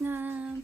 godzina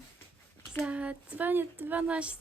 za dzwanie 12,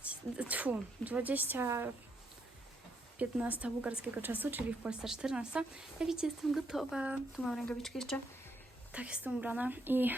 tfu, 20, 15 bułgarskiego czasu, czyli w Polsce 14. Jak widzicie, jestem gotowa. Tu mam rękawiczki jeszcze. Tak jestem ubrana i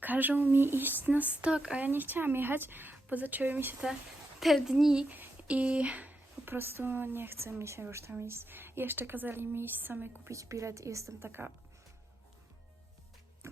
każą mi iść na stok, a ja nie chciałam jechać, bo zaczęły mi się te, te dni i po prostu nie chce mi się już tam iść. I jeszcze kazali mi iść samej kupić bilet i jestem taka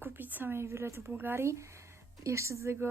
kupić samej bilet w Bułgarii. Jeszcze do tego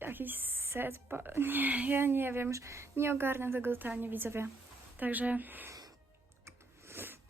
jakiś set. Pa... Nie, ja nie wiem, już nie ogarnę tego totalnie, widzowie. Także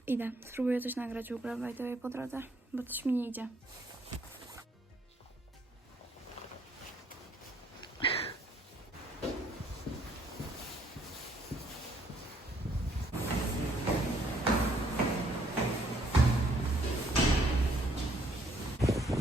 idę. Spróbuję coś nagrać w ogóle by po drodze, bo coś mi nie idzie.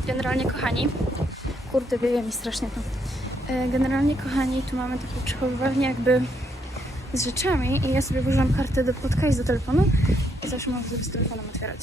Generalnie, kochani, kurde, wieje mi strasznie to. E, Generalnie, kochani, tu mamy taką przechowywalnię jakby z rzeczami i ja sobie włożyłam kartę do podcastu do telefonu i zawsze sobie z telefonem otwierać.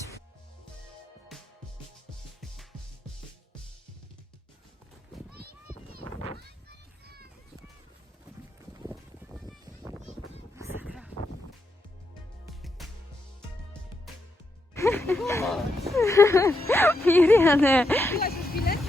Miriane.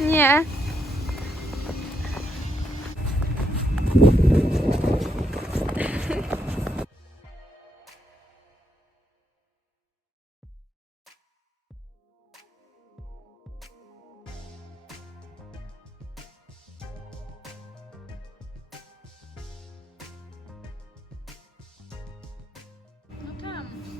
Nie.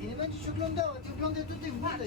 Ty nie będziesz oglądała, ty oglądaj tutaj w górę.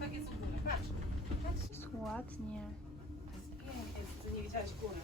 Takie są góry, patrz. Ładnie. Pięknie, ty nie widziałaś góry.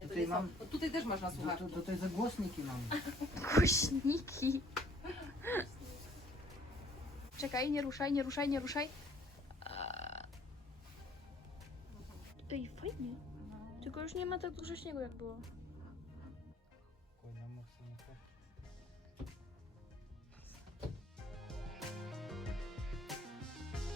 Tutaj są- mam, Tutaj też można to, słuchać. to, to, to jest zagłośniki mam. Głośniki. Czekaj, nie ruszaj, nie ruszaj, nie ruszaj. Eee. Ej, fajnie. Tylko już nie ma tak dużo śniegu jak było.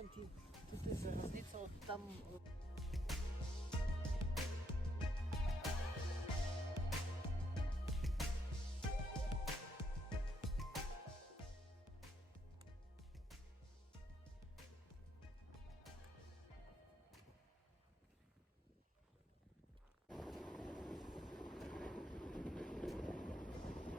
Ale powiem ci, tutaj za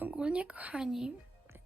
Ogólnie, kochani,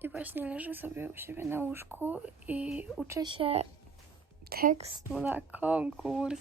i właśnie leżę sobie u siebie na łóżku i uczę się tekstu na konkurs,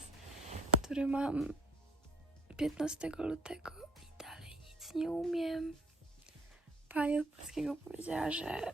który mam 15 lutego i dalej nic nie umiem. Pani od polskiego powiedziała, że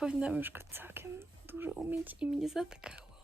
powinnam już go całkiem dużo umieć i mnie zatkało.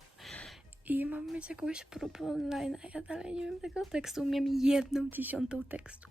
I mam mieć jakąś próbę online, a ja dalej nie wiem tego tekstu. Umiem jedną dziesiątą tekstu.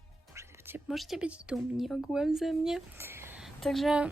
Możecie, możecie być dumni ogółem ze mnie. Także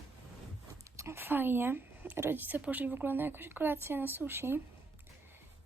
fajnie. Rodzice poszli w ogóle na jakąś kolację na sushi.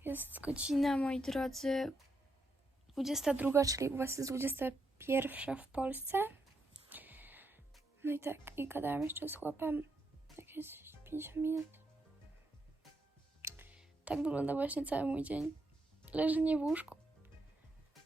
Jest godzina, moi drodzy, 22, czyli u Was jest 21 w Polsce. No i tak, i gadałam jeszcze z chłopem jakieś 50 minut. Tak wygląda właśnie cały mój dzień. Leżenie w łóżku,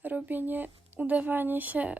robienie, udawanie się,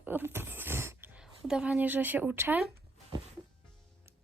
udawanie, że się uczę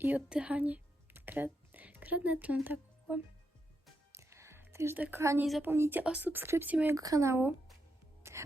i oddychanie. Kred, krednę tlen tak. Także tak, kochani, zapomnijcie o subskrypcji mojego kanału.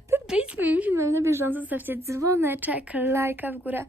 By być moim filmem na bieżąco, zostawcie dzwoneczek, lajka w górę,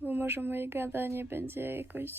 bo może moje gadanie będzie jakoś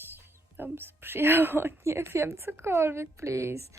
Wam sprzyjało. Nie wiem, cokolwiek, please.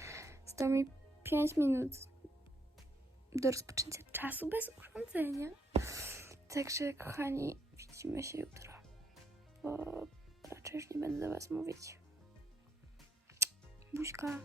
Zostało mi 5 minut do rozpoczęcia czasu bez urządzenia. Także, kochani, widzimy się jutro, bo raczej już nie będę do Was mówić. Buźka.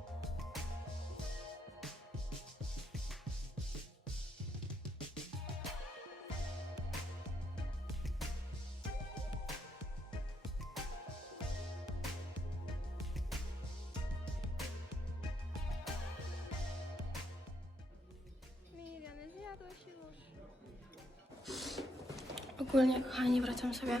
Ogólnie, kochani, wracam sobie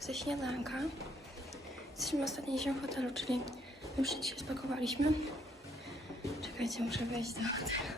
ze śniadanka. Jesteśmy ostatni dzień w hotelu, czyli już się spakowaliśmy. Czekajcie, muszę wejść do hotelu.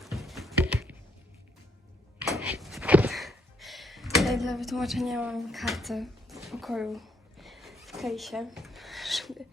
Dla wytłumaczenia mam kartę w pokoju w kejsie, żeby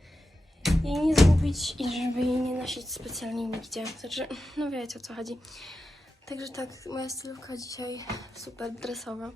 jej nie zgubić i żeby jej nie nosić specjalnie nigdzie. Znaczy, no wiecie o co chodzi. Także tak, moja stylówka dzisiaj super dresowa.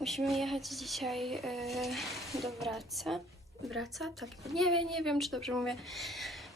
Musimy jechać dzisiaj yy, do Wraca. Wraca? Tak. Nie wiem, nie wiem, czy dobrze mówię,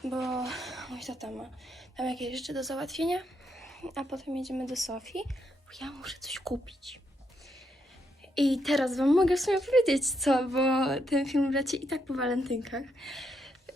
bo mój tata ma tam jakieś rzeczy do załatwienia, a potem jedziemy do Sofii, bo ja muszę coś kupić. I teraz wam mogę w sumie powiedzieć co, bo ten film leci i tak po walentynkach.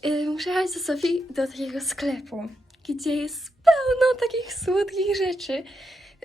Yy, muszę jechać do Sofii do takiego sklepu, gdzie jest pełno takich słodkich rzeczy.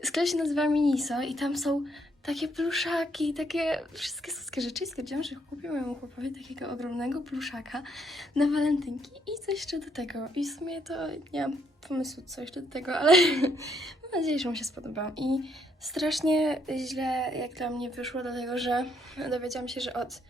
Sklep się nazywa Miniso i tam są takie pluszaki, takie wszystkie słodkie rzeczy. I stwierdziłam, że kupię mojemu chłopowi takiego ogromnego pluszaka na walentynki i coś jeszcze do tego. I w sumie to nie mam pomysłu, co jeszcze do tego, ale mam nadzieję, że mu się spodoba. I strasznie źle jak dla mnie wyszło, dlatego że dowiedziałam się, że od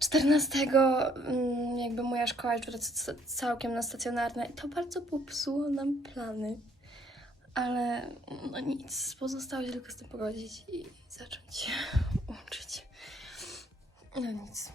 14 mm, jakby moja szkoła już wraca całkiem na stacjonarne i to bardzo popsuło nam plany. Ale no nic, pozostało się tylko z tym pogodzić i zacząć się uczyć. No nic.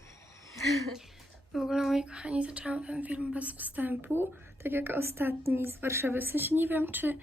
W ogóle, moi kochani, zaczęłam ten film bez wstępu, tak jak ostatni z Warszawy. W sensie nie wiem, czy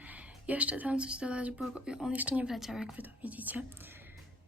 jeszcze tam coś dodać, bo on jeszcze nie wleciał, jak wy to widzicie.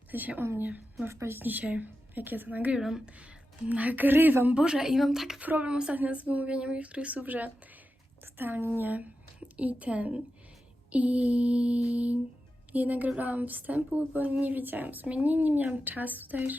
W sensie u mnie, ma wpaść dzisiaj, jak ja to nagrywam. Nagrywam, Boże, i mam taki problem ostatnio z wymówieniem niektórych słów, że totalnie nie. I ten. I nie nagrywałam wstępu, bo nie wiedziałam. W sumie nie, nie miałam czasu też.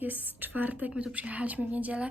Jest czwartek, my tu przyjechaliśmy w niedzielę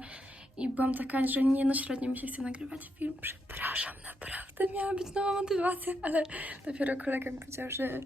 i byłam taka, że nie no średnio mi się chce nagrywać film. Przepraszam, naprawdę miała być nowa motywacja, ale dopiero kolega mi powiedział, że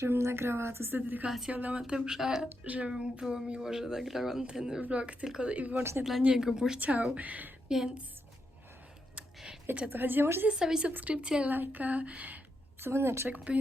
żebym nagrała to z dedykacją dla Mateusza, żeby mu było miło, że nagrałam ten vlog tylko i wyłącznie dla niego, bo chciał. Więc wiecie o co chodzi. Możecie stawić subskrypcję, lajka, dzwoneczek, by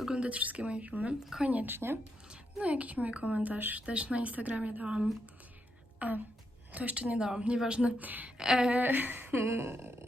oglądać wszystkie moje filmy. Koniecznie. No jakiś mój komentarz też na Instagramie dałam. A, to jeszcze nie dałam, nieważne. Eee,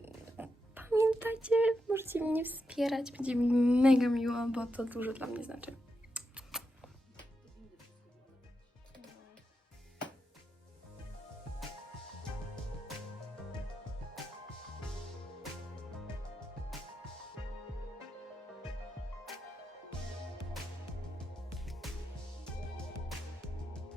pamiętajcie, możecie mnie wspierać, będzie mi mega miło, bo to dużo dla mnie znaczy.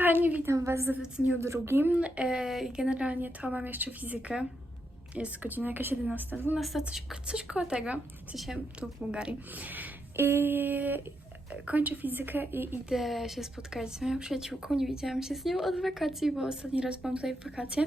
Kochani, witam Was w dniu drugim. E, Generalnie to mam jeszcze fizykę. Jest godzina jakaś 11, 12, coś, coś koło tego. W sensie tu w Bułgarii. I kończę fizykę i idę się spotkać z moją przyjaciółką. Nie widziałam się z nią od wakacji, bo ostatni raz byłam tutaj w wakacje.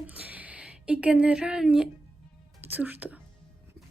I generalnie... Cóż to?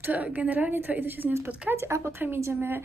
To generalnie to idę się z nią spotkać, a potem idziemy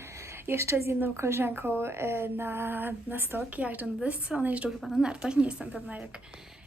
jeszcze z jedną koleżanką e, na, na stoki, ja jeżdżę na desce, one jeżdżą chyba na nartach, nie jestem pewna jak,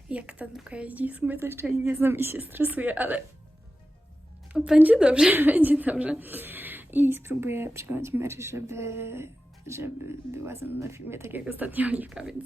jak ta tylko jeździ, w sumie to jeszcze nie znam i się stresuję, ale będzie dobrze, będzie dobrze. I spróbuję przekonać Mary, żeby, żeby była ze mną na filmie, tak jak ostatnio Oliwka, więc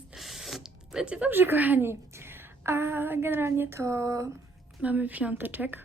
będzie dobrze, kochani. A generalnie to mamy piąteczek.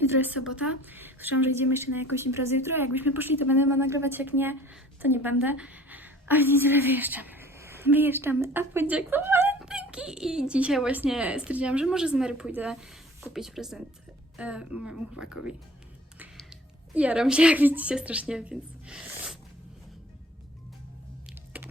Jutro jest sobota. Słyszałam, że idziemy jeszcze na jakąś imprezę jutro. Jakbyśmy poszli, to będę nagrywać, jak nie, to nie będę. A w niedzielę wyjeżdżamy. Wyjeżdżamy, a w poniedziałek mam walentynki. I dzisiaj właśnie stwierdziłam, że może z Mary pójdę kupić prezent e, mojemu chłopakowi. Jaram się, jak widzicie, strasznie, więc...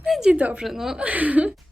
Będzie dobrze, no.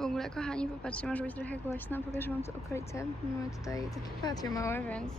W ogóle, kochani, popatrzcie, może być trochę głośno. Pokażę wam tu okolice. Mamy tutaj takie patio małe, więc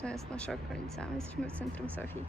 to jest nasza okolica. My jesteśmy w centrum Sofii.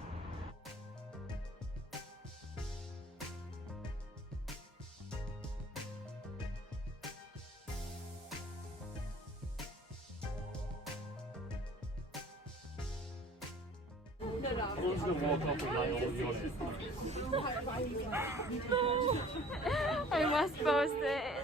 I must post it.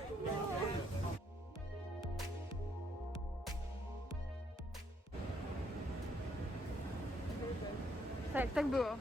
Było.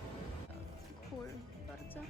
Cool, bardzo.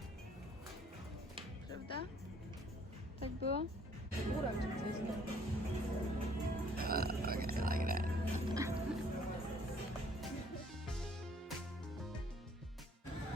Prawda? Tak było?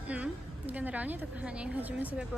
Mm, generalnie to kochani, chodzimy sobie po,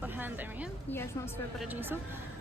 po H&M-ie. Ja znam swoje parę jeansów.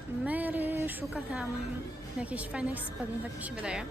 Mary szuka tam jakichś fajnych spodni, tak mi się wydaje.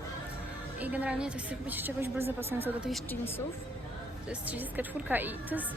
I generalnie to chcę kupić jeszcze jakąś bluzę pasującą do tych jeansów. To jest 34 i to jest,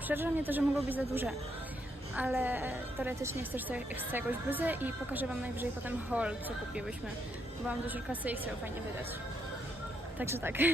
przeraża mnie to, że mogło być za duże. Ale teoretycznie chcę, chcę jakąś bluzę i pokażę Wam najwyżej potem haul, co kupiłyśmy. Bo mam dużo kasy i chcę ją fajnie wydać. Także tak.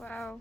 Wow.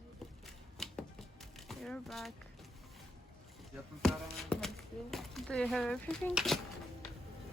You're back. Do you have everything?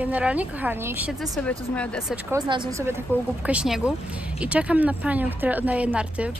Generalnie, kochani, siedzę sobie tu z moją deseczką, znalazłam sobie taką głupkę śniegu i czekam na panią, która oddaje narty,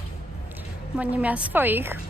bo nie miała swoich.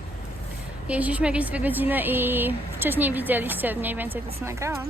Jeździliśmy jakieś dwie godziny i wcześniej widzieliście mniej więcej to, co nagrałam.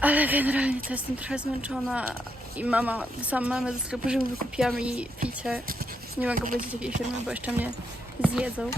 Ale generalnie to jestem trochę zmęczona i mama, sam mamę do sklepu, że wykupiła mi picie. Nie mogę powiedzieć jakiej firmy, bo jeszcze mnie zjedzą.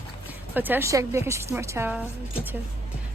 Chociaż jakby jakaś firma chciała, wiecie,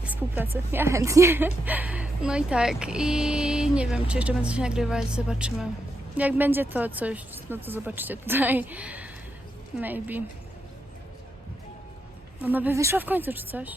współpracę, ja chętnie. No i tak, i nie wiem, czy jeszcze będzie się nagrywać, zobaczymy. Jak będzie to coś, no to zobaczycie tutaj. Maybe. Ona by wyszła w końcu, czy coś?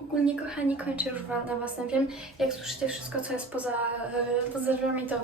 Ogólnie, kochani, kończę już na Was ten film. Jak słyszycie wszystko, co jest poza, e, poza drzwiami, to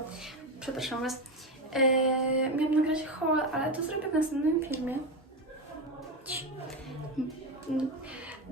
przepraszam Was. E, miałam nagrać haul, ale to zrobię w następnym filmie. Ci.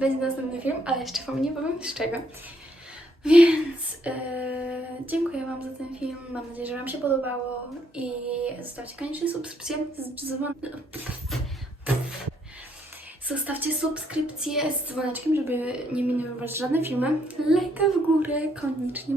Będzie następny film, ale jeszcze Wam nie powiem z czego. Więc e, dziękuję Wam za ten film. Mam nadzieję, że Wam się podobało i zostawcie koniecznie subskrypcję. Zostawcie subskrypcję z dzwoneczkiem, żeby nie minęły Was żadne filmy. Lajka w górę, koniecznie.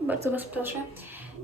Bardzo Was proszę.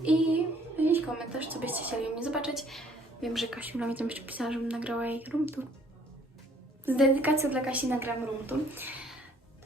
I jakiś komentarz, co byście chcieli mnie zobaczyć. Wiem, że Kasiula mi tam jeszcze pisała, żebym nagrała jej room tour. Z dedykacją dla Kasi nagram room tour.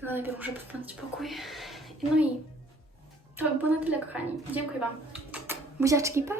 To najpierw muszę posprzątać pokój. No i to by było na tyle, kochani. Dziękuję Wam. Buziaczki, pa!